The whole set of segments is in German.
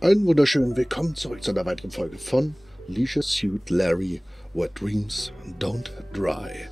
Einen wunderschönen Willkommen zurück zu einer weiteren Folge von Leisure Suit Larry, Where Dreams Don't Dry.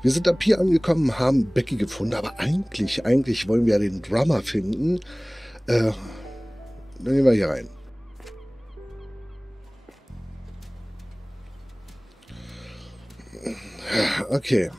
Wir sind ab hier angekommen, haben Becky gefunden, aber eigentlich, eigentlich wollen wir ja den Drummer finden. Äh, dann gehen wir hier rein. Okay.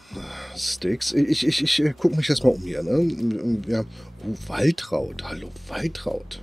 Sticks. Ich, ich, ich, gucke mich erstmal um hier. Ne? Ja. Oh, Waldraut. Hallo, Waldraut.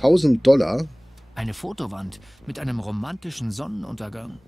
1000 Dollar. Eine Fotowand mit einem romantischen Sonnenuntergang.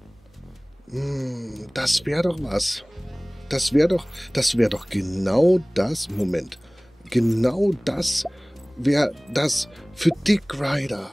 Hm, das wäre doch was. Das wäre doch, das wäre doch genau das. Moment. Genau das wäre das für Dick Ryder.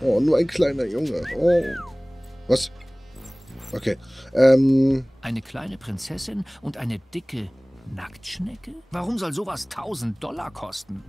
Oh, nur ein kleiner Junge. Oh. Was? Okay. Ähm. Eine kleine Prinzessin und eine dicke Nacktschnecke? Warum soll sowas 1000 Dollar kosten?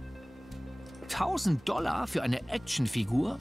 1000 Dollar für eine Actionfigur?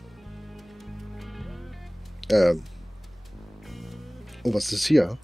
Ähm. Oh, was ist hier?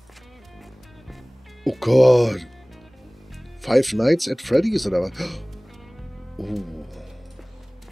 Oh Gott. Five Nights at Freddy's oder was? Oh.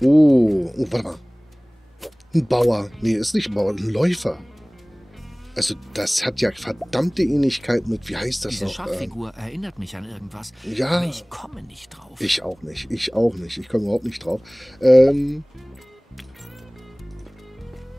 Oh. Oh, warte mal. Ein Bauer. Nee, ist nicht ein Bauer, ein Läufer. Also das hat ja verdammte Ähnlichkeit mit, wie heißt das Diese noch? Schachfigur ähm, erinnert mich an irgendwas. Ja. Aber ich komme nicht drauf. Ich auch nicht. Ich auch nicht. Ich komme überhaupt nicht drauf. Ähm,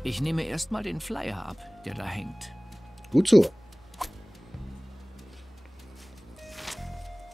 ich nehme erstmal den Flyer ab, der da hängt. Gut so.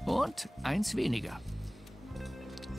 Und eins weniger.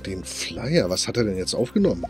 Den Flyer? Was hat er denn jetzt aufgenommen?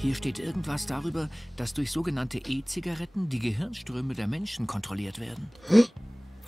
Hier steht irgendwas darüber, dass durch sogenannte E-Zigaretten die Gehirnströme der Menschen kontrolliert werden.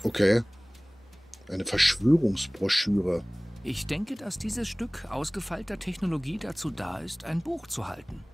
Okay. Eine Verschwörungsbroschüre. Ich denke, dass dieses Stück ausgefeilter Technologie dazu da ist, ein Buch zu halten.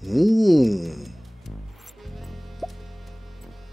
Hm.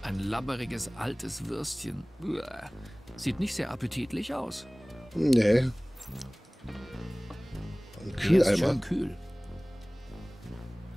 Ein labberiges altes Würstchen. Sieht nicht sehr appetitlich aus. Nee. Ein Kühleimer. kühl.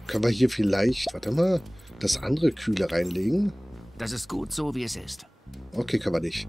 Können wir hier vielleicht, warte mal, das andere Kühle reinlegen? Das ist gut so, wie es ist. Okay, kann man nicht.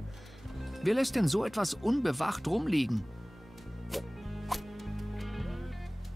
Wer lässt denn so etwas unbewacht rumliegen?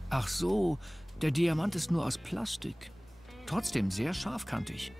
Ach so, der Diamant ist nur aus Plastik. Trotzdem sehr scharfkantig.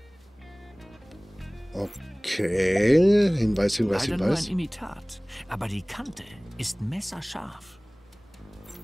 Okay, Hinweis, Hinweis, Leider Hinweis. nur ein Imitat, aber die Kante ist messerscharf.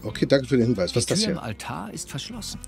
Okay, danke für den Hinweis. Was ist das hier? im Altar ist verschlossen.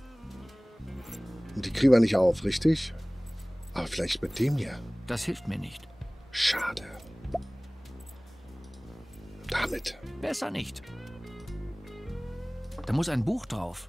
Und die kriegen wir nicht auf, richtig? Aber vielleicht mit dem hier. Das hilft mir nicht. Schade. Damit. Besser nicht. Da muss ein Buch drauf.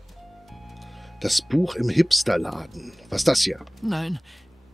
Das Buch im Hipsterladen. Was ist das hier? Nein,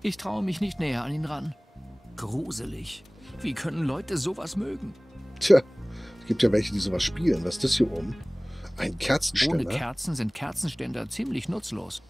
ich traue mich nicht näher an ihn ran. Gruselig. Wie können Leute sowas mögen? Tja, es gibt ja welche, die sowas spielen. Was ist das hier oben? Ein Kerzenständer. Ohne Kerzen sind Kerzenständer ziemlich nutzlos.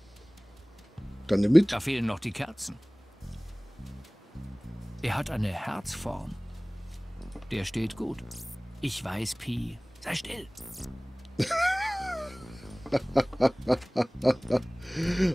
Dann nimm mit. Da fehlen noch die Kerzen. Er hat eine Herzform. Der steht gut. Ich weiß, Pi. Sei still.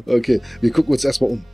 okay, wir gucken uns erstmal um.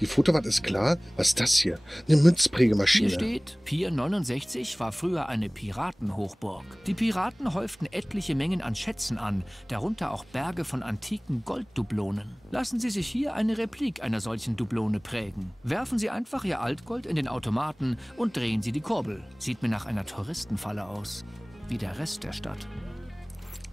Die Fotowand ist klar. Was ist das hier? Eine Münzprägemaschine. Hier steht, Pier 69 war früher eine Piratenhochburg. Die Piraten häuften etliche Mengen an Schätzen an, darunter auch Berge von antiken Golddublonen. Lassen Sie sich hier eine Replik einer solchen Dublone prägen. Werfen Sie einfach Ihr Altgold in den Automaten und drehen Sie die Kurbel. Sieht mir nach einer Touristenfalle aus. Wie der Rest der Stadt.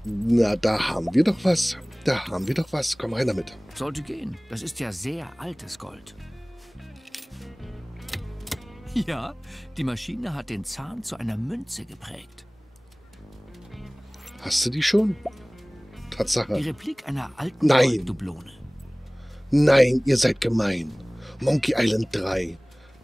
Na, da haben wir doch was. Da haben wir doch was. Komm rein damit. Sollte gehen. Das ist ja sehr altes Gold. Ja, die Maschine hat den Zahn zu einer Münze geprägt. Hast du die schon? Die Tatsache. Replik einer alten Nein. Golddublone. Nein, ihr seid gemein. Monkey Island 3.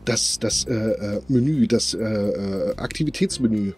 Das, das äh, äh, Menü, das äh, äh, Aktivitätsmenü.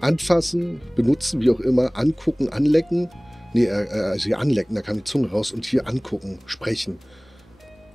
Anfassen, benutzen, wie auch immer, angucken, anlecken. Nee, äh, äh, also hier anlecken, da kam die Zunge raus und hier angucken, sprechen.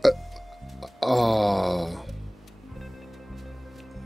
Äh, ah.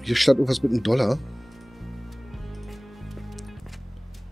Hier stand irgendwas mit einem Dollar.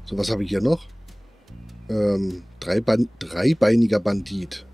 So, was habe ich hier noch? Ähm, Dreibein, dreibeiniger Bandit.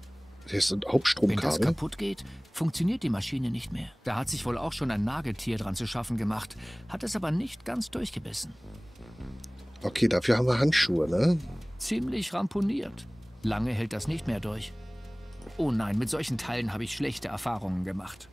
Der ist ein Wenn das Hauptstromkabel. kaputt geht, funktioniert die Maschine nicht mehr. Da hat sich wohl auch schon ein Nagetier dran zu schaffen gemacht, hat es aber nicht ganz durchgebissen. Okay, dafür haben wir Handschuhe, ne? Ziemlich ramponiert. Lange hält das nicht mehr durch. Oh nein, mit solchen Teilen habe ich schlechte Erfahrungen gemacht.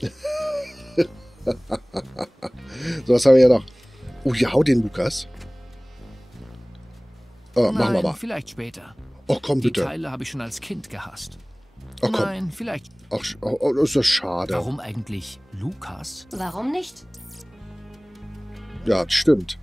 so, was haben wir hier noch? Oh, ja, hau den Lukas. Oh, machen wir mal. Vielleicht später. Oh, komm bitte. Die Teile habe ich schon als Kind gehasst. Oh, komm. Nein, vielleicht. Ach, oh, oh, ist das schade. Warum eigentlich Lukas? Warum nicht? Ja, das stimmt.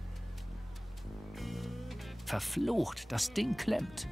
Verflucht, das Ding klemmt.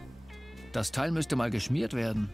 Das Teil müsste mal geschmiert werden.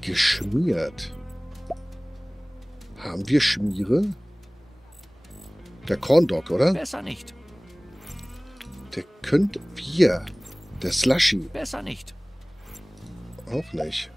Geschmiert? Haben wir Schmiere? Der Corndog, oder? Besser nicht. Der könnte... Wir. Der Slushy. Besser nicht. Auch nicht.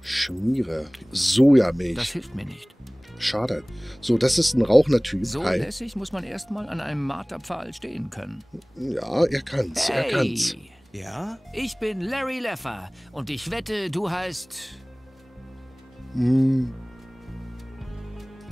Schmiere. Sojamilch. Das hilft mir nicht. Schade. So, das ist ein rauchender Typ. So Hi. lässig muss man erstmal an einem Marterpfahl stehen können. Ja, er kann's. Er kann's. Hey, Ja? ich bin Larry Leffer und ich wette, du heißt Hm,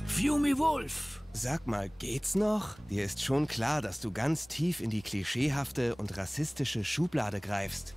Fumi Wolf. Sag mal, geht's noch? Dir ist schon klar, dass du ganz tief in die klischeehafte und rassistische Schublade greifst.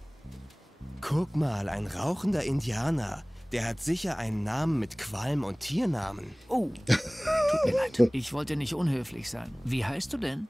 Guck mal, ein rauchender Indianer. Der hat sicher einen Namen mit Qualm und Tiernamen. Oh, tut mir leid. Ich wollte nicht unhöflich sein. Wie heißt du denn?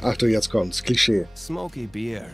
Achtung, jetzt kommt's. Klischee. Smoky Beer.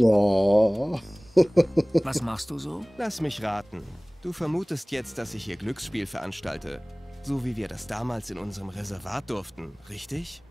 Oh. Was machst du so? Lass mich raten. Du vermutest jetzt, dass ich hier Glücksspiel veranstalte. So wie wir das damals in unserem Reservat durften, richtig?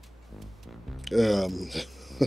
Ähm.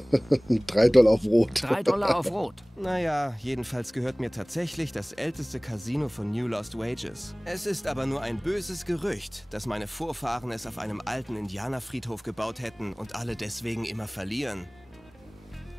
Drei Dollar auf Rot. Drei Dollar auf Rot. Naja, jedenfalls gehört mir tatsächlich das älteste Casino von New Lost Wages. Es ist aber nur ein böses Gerücht, dass meine Vorfahren es auf einem alten Indianerfriedhof gebaut hätten und alle deswegen immer verlieren.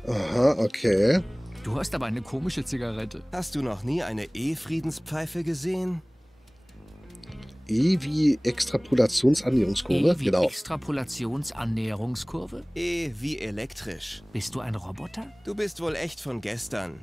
Aha, okay. Du hast aber eine komische Zigarette. Hast du noch nie eine E-Friedenspfeife gesehen? E wie Extrapolationsannäherungskurve. E wie Genau. Extrapolationsannäherungskurve? E wie elektrisch. Bist du ein Roboter? Du bist wohl echt von gestern.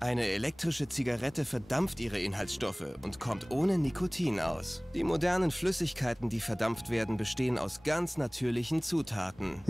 Eine elektrische Zigarette verdampft ihre Inhaltsstoffe und kommt ohne Nikotin aus. Die modernen Flüssigkeiten, die verdampft werden, bestehen aus ganz natürlichen Zutaten.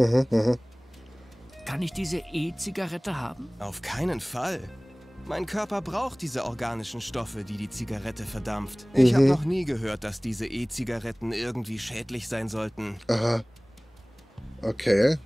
Kann ich diese E-Zigarette haben? Auf keinen Fall. Mein Körper braucht diese organischen Stoffe, die die Zigarette verdampft. Ich habe noch nie gehört, dass diese E-Zigaretten irgendwie schädlich sein sollten. Aha. Okay.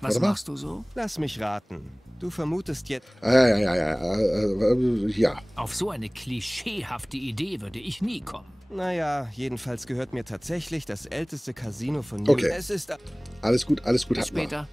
Was Warte mal. machst du so? Lass mich raten. Du vermutest jetzt... Ah, ja, ja, ja, ja. Äh, äh, ja. Auf so eine klischeehafte Idee würde ich nie kommen. Naja, jedenfalls gehört mir tatsächlich das älteste Casino von New... Okay. Es ist... Alles gut, alles gut. Bis später.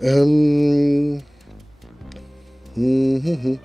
Ähm. Hm, hm, hm.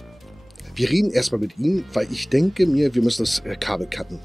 Wir reden erstmal mit ihm, weil ich denke mir, wir müssen das äh, Kabel cutten.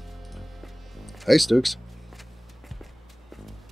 Hey, Stux.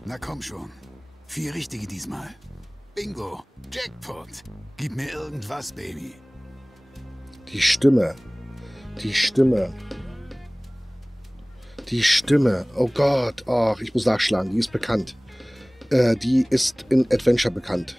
Na komm schon. Vier richtige diesmal. Bingo. Jackpot. Gib mir irgendwas, Baby. Die Stimme. Die Stimme. Die Stimme. Oh Gott. Ach, ich muss nachschlagen. Die ist bekannt. Äh, die ist in Adventure bekannt.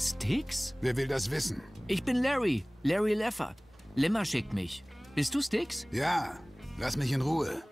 Sticks? Wer will das wissen? Ich bin Larry. Larry Leffer. Lemmer schickt mich. Bist du Sticks? Ja, lass mich in Ruhe.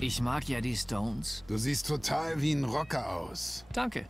Ich mag ja die Stones. Du siehst total wie ein Rocker aus. Danke.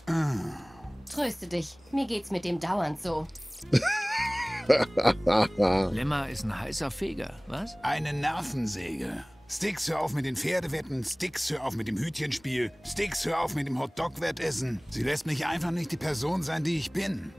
Tröste dich. Mir geht's mit dem dauernd so. Lemmer ist ein heißer Feger, was? Eine Nervensäge. Sticks, hör auf mit den Pferdewetten. Sticks, hör auf mit dem Hütchenspiel. Sticks, hör auf mit dem Hotdog-Wettessen. Sie lässt mich einfach nicht die Person sein, die ich bin.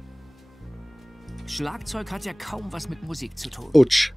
Schlagzeug hat ja kaum was mit Musik zu tun. Utsch.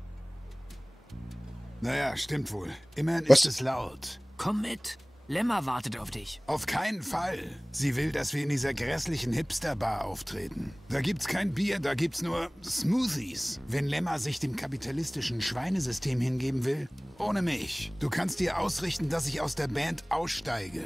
Naja, stimmt wohl. Immerhin Was? ist es laut. Komm mit. Lemmer wartet auf dich. Auf keinen Fall. Sie will, dass wir in dieser grässlichen Hipster-Bar auftreten. Da gibt's kein Bier, da gibt's nur Smoothies. Wenn Lemma sich dem kapitalistischen Schweinesystem hingeben will, ohne mich. Du kannst dir ausrichten, dass ich aus der Band aussteige.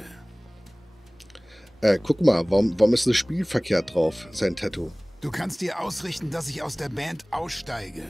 Äh, guck mal, warum, warum ist das Spiel verkehrt drauf, sein Tattoo? Du kannst dir ausrichten, dass ich aus der Band aussteige.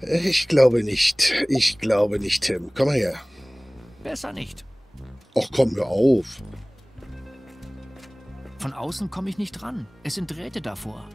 Ich glaube nicht. Ich glaube nicht, Tim. Komm mal her. Besser nicht. Ach komm, hör auf. Von außen komme ich nicht dran. Es sind Drähte davor.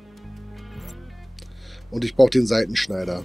Und ich brauche den Seitenschneider.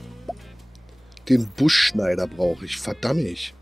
Den Buschschneider brauche ich. Verdammt.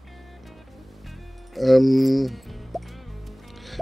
Ähm,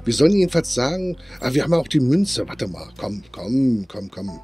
Wir sollen jedenfalls sagen, ah, wir haben auch die Münze. Warte mal, komm, komm, komm, komm.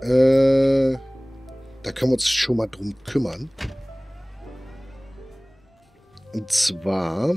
Äh, da können wir uns schon mal drum kümmern. Und zwar...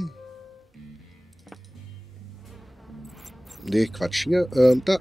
Nee, Quatsch hier. Ähm, da.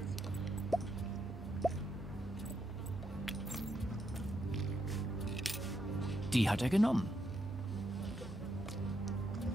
Die hat er genommen.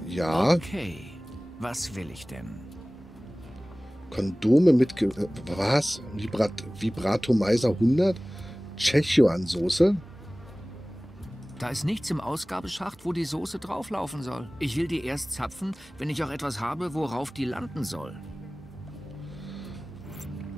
Ja, Okay. Was will ich denn? Kondome mit... Ge äh, was? Vibrat Vibratomizer 100? Tschechuan-Soße? Da ist nichts im Ausgabeschacht, wo die Soße drauflaufen soll. Ich will die erst zapfen, wenn ich auch etwas habe, worauf die landen soll.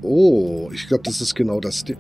Oh, ich glaube, das ist genau das... Di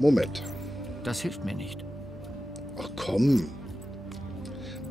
Moment. Das hilft mir nicht. Ach komm.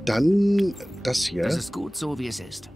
Dann das hier. Das ist gut so, wie es ist.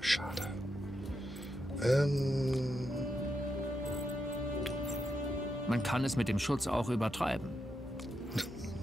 Schade. Ähm, Man kann es mit dem Schutz auch übertreiben.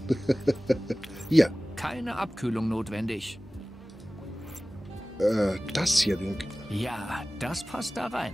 hier. Keine Abkühlung notwendig. Äh, das hier. Den, Ja, das passt da rein.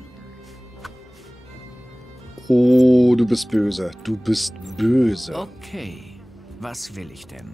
oh, du bist böse. Du bist böse. Okay. Was will ich denn?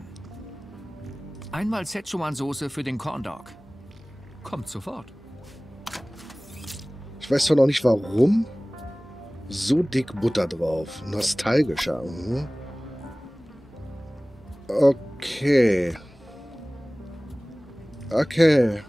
Einmal Szechuan-Soße für den Corn Dog. Kommt sofort. Ich weiß zwar noch nicht warum. So dick Butter drauf. Nostalgischer. Mhm. Okay. Okay.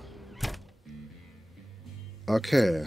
Okay.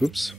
Ups.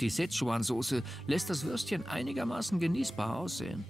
Die Szechuan-Soße lässt das Würstchen einigermaßen genießbar aussehen.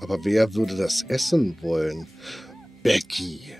Aber wer würde das essen wollen? Becky.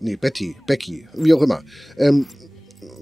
Nee, Betty. Becky. Wie auch immer. Ähm,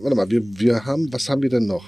warte mal, wir, wir haben, was haben wir denn noch?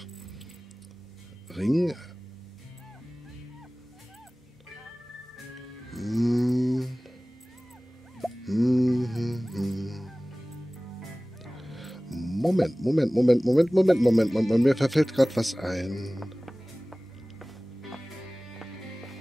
Ring. Moment, Moment, Moment, Moment, Moment, Moment, Moment. Mir verfällt gerade was ein.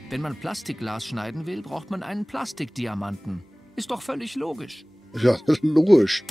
Wenn man Plastikglas schneiden will, braucht man einen Plastikdiamanten. Ist doch völlig logisch. Ja, logisch.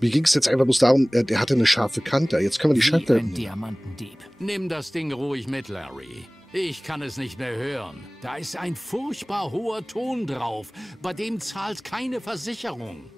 Mir ging es jetzt einfach bloß darum, er, der hatte eine scharfe Kante. Jetzt können wir die Wie Scheibe. ein Diamantendieb. Nimm das Ding ruhig mit, Larry. Ich kann es nicht mehr hören. Da ist ein furchtbar hoher Ton drauf. Bei dem zahlt keine Versicherung.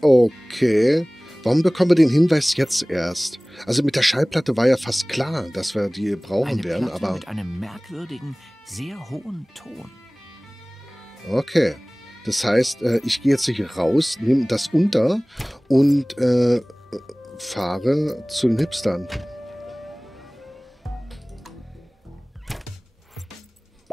Okay. Warum bekommen wir den Hinweis jetzt erst? Also mit der Schallplatte war ja fast klar, dass wir die brauchen Eine werden, Platte aber mit einem merkwürdigen, sehr hohen Ton. okay. Das heißt, äh, ich gehe jetzt hier raus, nehme das unter und äh, fahre zu den Hipstern.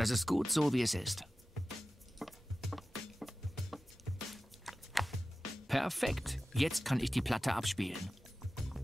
Das ist gut so, wie es ist. Perfekt. Jetzt kann ich die Platte abspielen.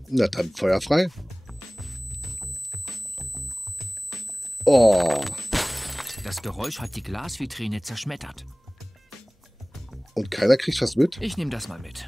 Na dann feuerfrei. Oh, Das Geräusch hat die Glasvitrine zerschmettert. und keiner kriegt was mit? Ich nehme das mal mit.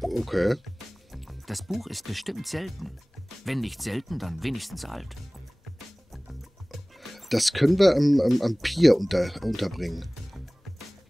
Okay. Das Buch ist bestimmt selten. Wenn nicht selten, dann wenigstens alt. Das können wir am, am, am Pier unter, unterbringen.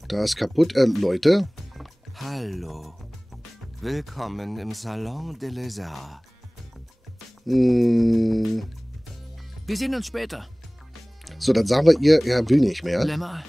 Da ist kaputt. Äh, Leute, Hallo. Willkommen im Salon de les Arts. mh, Wir sehen uns später. so, dann sagen wir ihr, er will nicht mehr. Lemmer,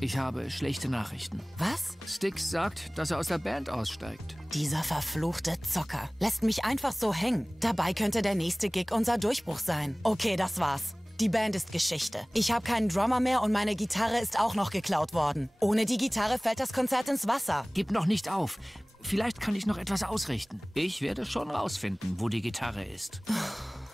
ich habe schlechte Nachrichten. Was? Styx sagt, dass er aus der Band aussteigt. Dieser verfluchte Zocker lässt mich einfach so hängen. Dabei könnte der nächste Gig unser Durchbruch sein. Okay, das war's. Die Band ist Geschichte. Ich habe keinen Drummer mehr und meine Gitarre ist auch noch geklaut worden. Ohne die Gitarre fällt das Konzert ins Wasser. Gib noch nicht auf. Vielleicht kann ich noch etwas ausrichten. Ich werde schon rausfinden, wo die Gitarre ist.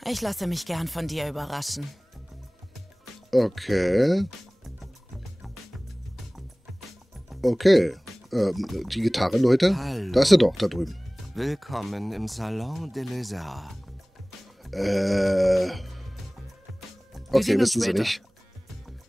Ich lasse mich gern von dir überraschen. Okay. Okay. Ähm, die Gitarre, Leute. Hallo. Da ist sie doch, da drüben. Willkommen im Salon de les Arts. Äh. Okay, wissen sie nicht.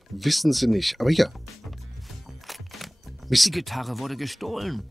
Wissen sie nicht. Aber ja. Die Mist. Gitarre wurde gestohlen.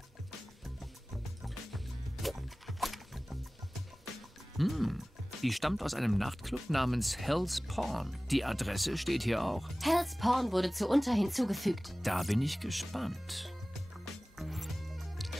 Die stammt aus einem Nachtclub namens Hell's Pawn. Die Adresse steht hier auch. Hell's Pawn wurde zu unter hinzugefügt. Da bin ich gespannt.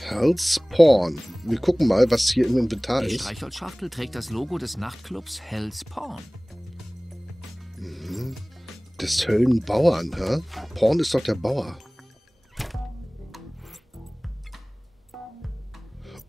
Hell's Pawn. Wir gucken mal, was hier im Inventar Die ist. Streichholzschachtel trägt das Logo des Nachtclubs Hell's Pawn. Des Höllenbauern, hä? Porn ist doch der Bauer.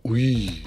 Ui.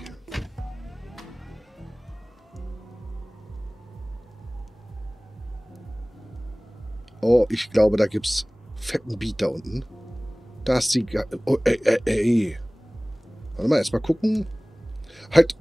Oh, ich glaube, da gibt's fetten Beat da unten. Da ist die... Oh, ey, ey, ey. Warte mal, erstmal gucken. Halt.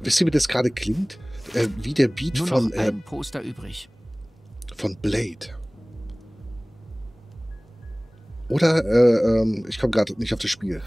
Wisst ihr, wie das gerade klingt? Äh, wie der Beat Nur von... noch Äh, ein Poster übrig. von Blade. Oder, äh, ähm, ich komme gerade nicht auf das Spiel.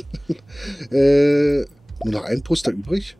äh, nur noch ein Poster übrig?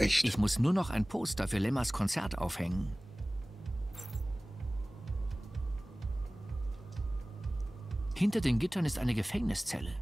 Echt? Ich muss nur noch ein Poster für Lemmers Konzert aufhängen. Hinter den Gittern ist eine Gefängniszelle.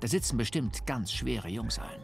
Da sitzen bestimmt ganz schwere Jungs ein.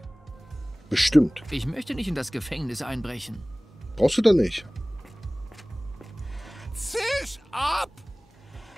Bestimmt. Ich möchte nicht in das Gefängnis einbrechen. Brauchst du da nicht. Zisch ab!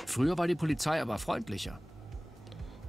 Früher war die Polizei aber freundlicher.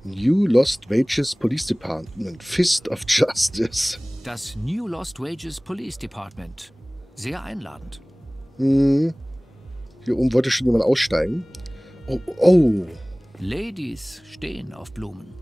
New Lost Wages Police Department. Fist of Justice. Das New Lost Wages Police Department. Sehr einladend. Hm. Hier oben wollte schon jemand aussteigen. Oh, oh. Ladies stehen auf Blumen.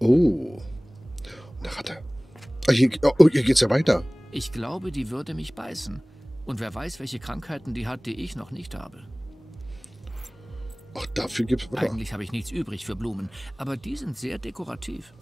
Oh. Eine Ratte. Ah, hier, oh, hier geht's ja weiter. Ich glaube, die würde mich beißen. Und wer weiß, welche Krankheiten die hat, die ich noch nicht habe. Ach, dafür gibt's... Mal. Eigentlich habe ich nichts übrig für Blumen, aber die sind sehr dekorativ.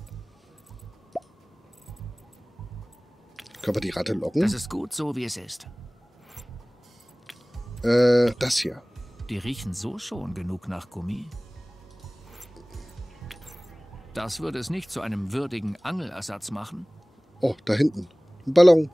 Können wir die Ratte locken? Das ist gut so, wie es ist. Äh, das hier. Die riechen so schon genug nach Gummi. Das würde es nicht zu einem würdigen Angelersatz machen. Oh, da hinten. Ein Ballon.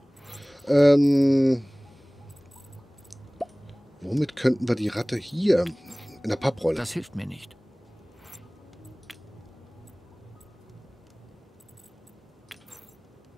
Ähm, womit könnten wir die Ratte hier in der Papprolle? Das hilft mir nicht.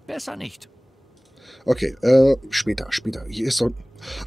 Besser nicht. Okay, äh, später, später. Hier ist so ein...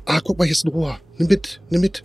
Ah, guck mal, hier ist ein Rohr. Nimm mit, nimm mit.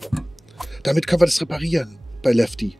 Damit können wir das reparieren bei Lefty.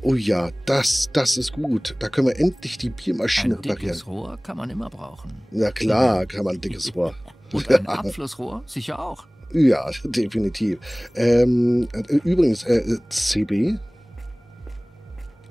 Oh ja, das, das ist gut. Da können wir endlich die Biermaschine Ein reparieren. dickes Rohr kann man immer brauchen. Na klar, kann man ein dickes Rohr. Und ein Abflussrohr sicher auch. Ja, definitiv. Ähm, äh, übrigens, äh, CB?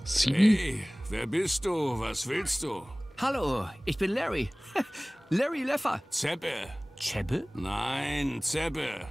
CB? Hey, wer bist du? Was willst du? Hallo, ich bin Larry. Larry Leffer. Zeppe. Chebbe? Nein, Zeppe.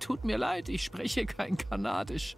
Tut mir leid, ich spreche kein Kanadisch.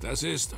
Das ist...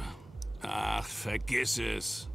Ach, vergiss es.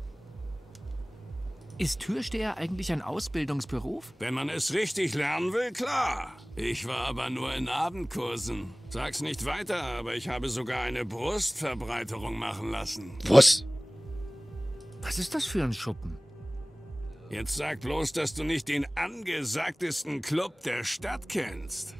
Ist Türsteher eigentlich ein Ausbildungsberuf? Wenn man es richtig lernen will, klar. Ich war aber nur in Abendkursen. Sag's nicht weiter, aber ich habe sogar eine Brustverbreiterung machen lassen. Was? Was ist das für ein Schuppen? Jetzt sag bloß, dass du nicht den angesagtesten Club der Stadt kennst.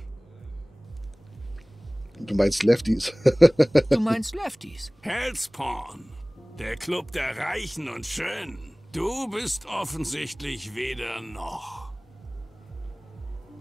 Du meinst Lefties? Du meinst Lefties. Hellspawn. Der Club der Reichen und Schönen. Du bist offensichtlich weder noch.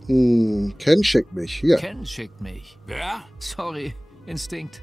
hm, Ken schickt mich. Hier. Ken schickt mich. Wer? Sorry, Instinkt.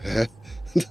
Hä?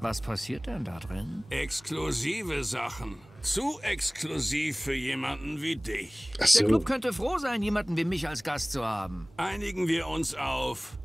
Was passiert denn da drin? Exklusive Sachen. Zu exklusiv für jemanden wie dich. Ach Der so. Club könnte froh sein, jemanden wie mich als Gast zu haben. Einigen wir uns auf.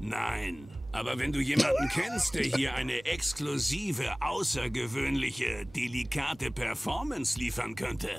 Nein. Aber wenn du jemanden kennst, der hier eine exklusive, außergewöhnliche, delikate Performance liefern könnte,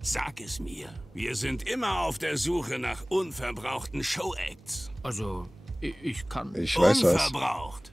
sag es mir. Wir sind immer auf der Suche nach unverbrauchten Showacts. Also, ich, ich kann. Ich weiß was. Unverbraucht.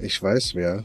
Ich weiß wer.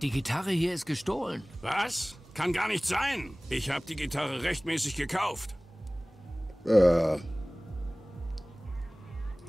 Die Gitarre hier ist gestohlen. Was? Kann gar nicht sein. Ich habe die Gitarre rechtmäßig gekauft. Äh,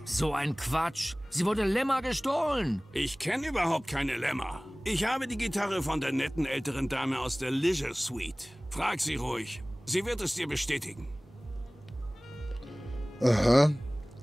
So ein Quatsch. Sie wurde Lämmer gestohlen. Ich kenne überhaupt keine Lämmer. Ich habe die Gitarre von der netten älteren Dame aus der Leisure Suite. Frag sie ruhig. Sie wird es dir bestätigen. aha.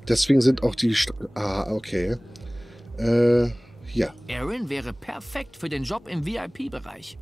Deswegen sind auch die... St ah, okay. Äh, Ja. Erin wäre perfekt für den Job im VIP-Bereich.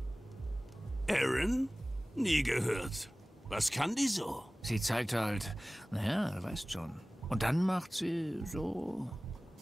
Aaron? Nie gehört. Was kann die so? Sie zeigt halt, naja, du weißt schon. Und dann macht sie so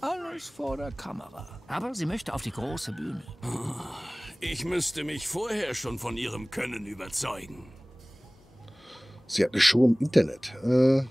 alles vor der Kamera. Aber sie möchte auf die große Bühne. Ich müsste mich vorher schon von ihrem Können überzeugen. Sie hat eine Show im Internet. Äh,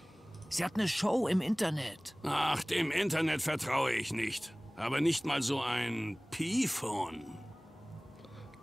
Sie hat eine Show im Internet. Ach, dem Internet vertraue ich nicht. Aber nicht mal so ein P-Phone.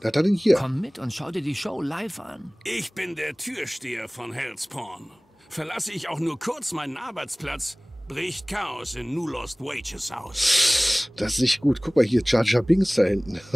na dann hier. Komm mit und schau dir die Show live an. Ich bin der Türsteher von Hell's Pawn. Verlasse ich auch nur kurz meinen Arbeitsplatz, bricht Chaos in New Lost Wages aus. Das ist nicht gut. Guck mal hier, Jar Jar Binks da hinten.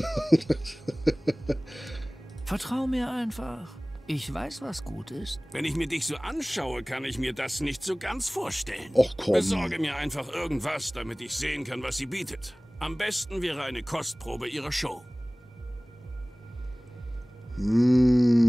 Vertrau mir einfach. Ich weiß, was gut ist. Wenn ich mir dich so anschaue, kann ich mir das nicht so ganz vorstellen. Och, komm. Besorge mir einfach irgendwas, damit ich sehen kann, was sie bietet. Am besten wäre eine Kostprobe ihrer Show.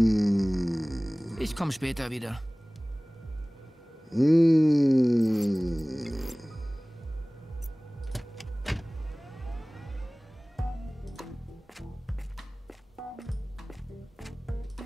Mm, Ich komme später wieder. Mm.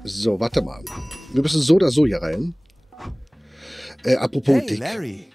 So, warte mal. Wir müssen so oder so hier rein. Äh, apropos Hey, dick. Larry.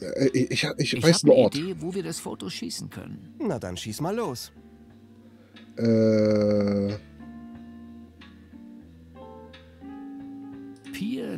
Äh, ich ich, ich Ich weiß habe einen eine Ort. Idee, wo wir das Foto schießen können. Na dann schieß mal los. Äh,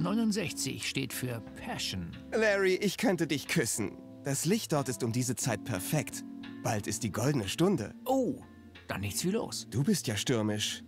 69 steht für Passion. Larry, ich könnte dich küssen. Das Licht dort ist um diese Zeit perfekt. Bald ist die goldene Stunde. Oh, dann nichts wie los. Du bist ja stürmisch.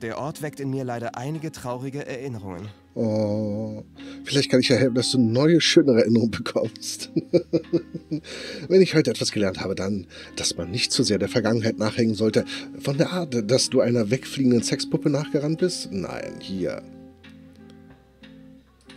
Der Ort weckt in mir leider einige traurige Erinnerungen. oh, vielleicht kann ich ja helfen, dass du neue, schönere Erinnerungen bekommst. Wenn ich heute etwas gelernt habe, dann, dass man nicht zu sehr der Vergangenheit nachhängen sollte. Von der Art, dass du einer wegfliegenden Sexpuppe nachgerannt bist? Nein, hier.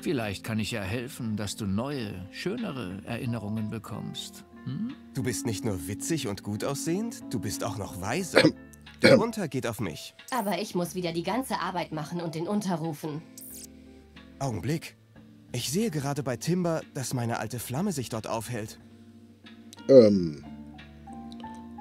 Vielleicht kann ich ja helfen, dass du neue, schönere Erinnerungen bekommst. Hm? Du bist nicht nur witzig und gut aussehend, du bist auch noch weise. Der Unter geht auf mich. Aber ich muss wieder die ganze Arbeit machen und den unterrufen. Augenblick. Ich sehe gerade bei Timber, dass meine alte Flamme sich dort aufhält. Ähm,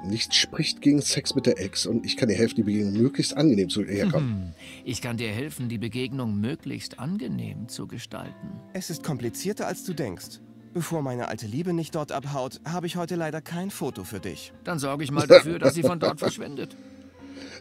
nichts spricht gegen Sex mit der Ex und ich kann dir helfen, die Begegnung möglichst angenehm zu herkommen. Hm. Ich kann dir helfen, die Begegnung möglichst angenehm zu gestalten. Es ist komplizierter, als du denkst. Bevor meine alte Liebe nicht dort abhaut, habe ich heute leider kein Foto für dich. Dann sorge ich mal dafür, dass sie von dort verschwindet.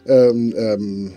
Ähm, ähm,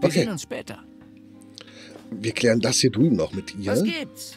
Wir Okay. sehen uns später. wir klären das hier drüben noch mit ihr. Was gibt's?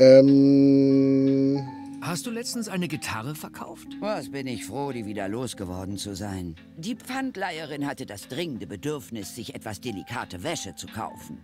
Ähm, Hast du letztens eine Gitarre verkauft? Was bin ich froh, die wieder losgeworden zu sein. Die Pfandleiherin hatte das dringende Bedürfnis, sich etwas delikate Wäsche zu kaufen.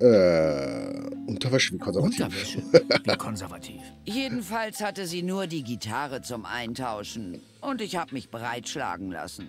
äh, Unterwäsche wie konservativ. Unterwäsche. Wie konservativ. Jedenfalls hatte sie nur die Gitarre zum Eintauschen und ich habe mich breitschlagen lassen.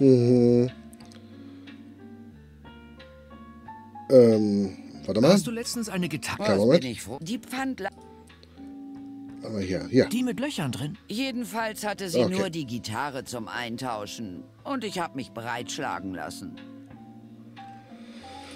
Mhm. Ähm, warte mal. Hast du letztens eine Gitarre? Was bin ich froh. Die Pfandle Aber hier, hier. Die mit Löchern drin? Jedenfalls hatte sie Okay. nur die Gitarre zum Eintauschen und ich habe mich breitschlagen lassen.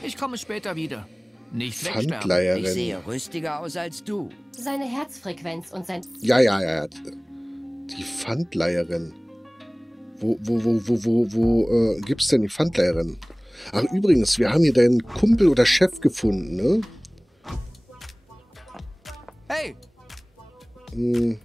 Ich komme später wieder. Nicht wegsperren. Ich sehe rüstiger aus als du. Seine Herzfrequenz und sein Ja, ja, ja, ja. Die Pfandleierin. Wo, wo, wo, wo, wo, wo äh, gibt's denn die Pfandleierin? Ach, übrigens, wir haben hier deinen Kumpel oder Chef gefunden, ne? Hey, Hm,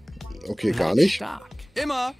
okay, gar nicht. Stark. Immer!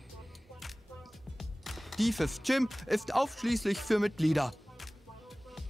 Dieses Gym ist ausschließlich für Mitglieder.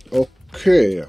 Okay.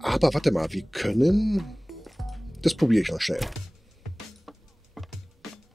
Aber warte mal, wir können. Das probiere ich noch schnell.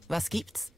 Was gibt's?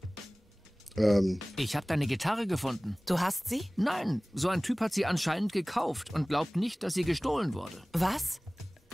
Ähm, Ich habe deine Gitarre gefunden. Du hast sie? Nein, so ein Typ hat sie anscheinend gekauft und glaubt nicht, dass sie gestohlen wurde. Was?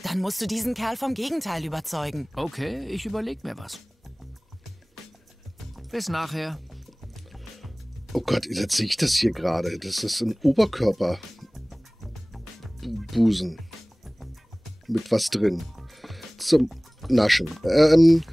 Dann musst du diesen Kerl vom Gegenteil überzeugen. Okay, ich überleg mir was. Bis nachher. oh Gott, jetzt sehe ich das hier gerade. Das ist ein Oberkörperbusen. Mit was drin. Zum Naschen. Ähm,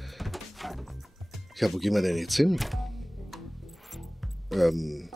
ja, wo gehen wir denn jetzt hin? Ähm,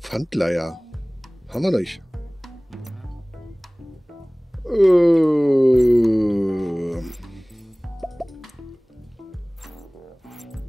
Pfandleier. Haben wir nicht. Äh,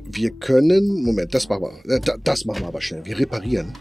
wir können... Moment, das machen wir. Äh, das machen wir aber schnell. Wir reparieren.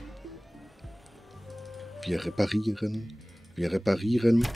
Wir reparieren. Wir reparieren.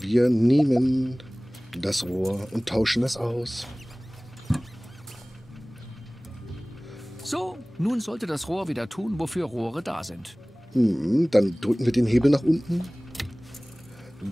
Wir nehmen das Rohr und tauschen es aus. So, nun sollte das Rohr wieder tun, wofür Rohre da sind. Hm, dann drücken wir den Hebel nach unten.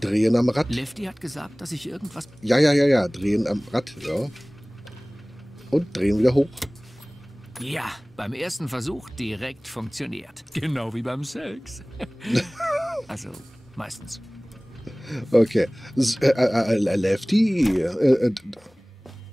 Drehen am Rad. Lefty hat gesagt, dass ich irgendwas... Ja, ja, ja, ja. Drehen am Rad, ja. Und drehen wieder hoch. Ja, beim ersten Versuch direkt funktioniert. Genau wie beim Sex. also, meistens. Okay. S äh, äh, äh Lefty, äh,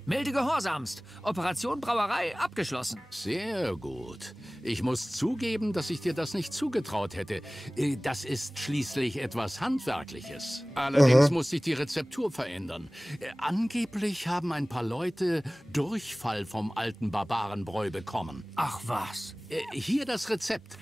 Melde gehorsamst. Operation Brauerei abgeschlossen. Sehr gut. Ich muss zugeben, dass ich dir das nicht zugetraut hätte. Äh, das ist schließlich etwas Handwerkliches. Allerdings Aha. muss ich die Rezeptur verändern. Äh, angeblich haben ein paar Leute Durchfall vom alten Barbarenbräu bekommen. Ach was. Äh, hier das Rezept.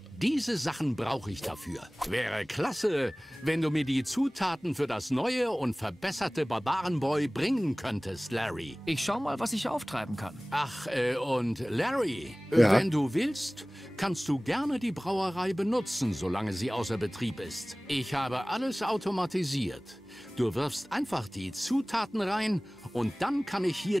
Diese Sachen brauche ich dafür. Wäre klasse, wenn du mir die Zutaten für das neue und verbesserte Barbarenboy bringen könntest, Larry. Ich schau mal, was ich auftreiben kann. Ach, äh, und Larry, ja. wenn du willst, kannst du gerne die Brauerei benutzen, solange sie außer Betrieb ist. Ich habe alles automatisiert. Du wirfst einfach die Zutaten rein und dann kann ich hier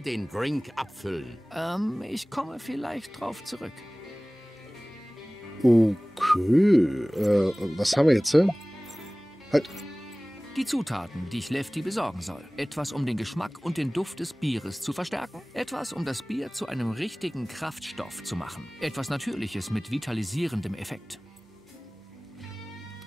den Drink abfüllen. Ähm, ich komme vielleicht drauf zurück. Okay. Äh, was haben wir jetzt? Halt. Die Zutaten, die ich Lefty besorgen soll. Etwas, um den Geschmack und den Duft des Bieres zu verstärken. Etwas, um das Bier zu einem richtigen Kraftstoff zu machen. Etwas Natürliches mit vitalisierendem Effekt.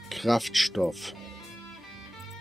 Kraftstoff.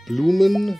Blumen.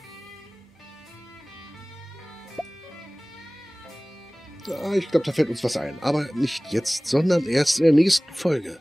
Ah, ich glaube, da fällt uns was ein. Aber nicht jetzt, sondern erst in der nächsten Folge.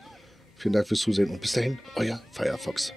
Vielen Dank fürs Zusehen und bis dahin, euer Firefox.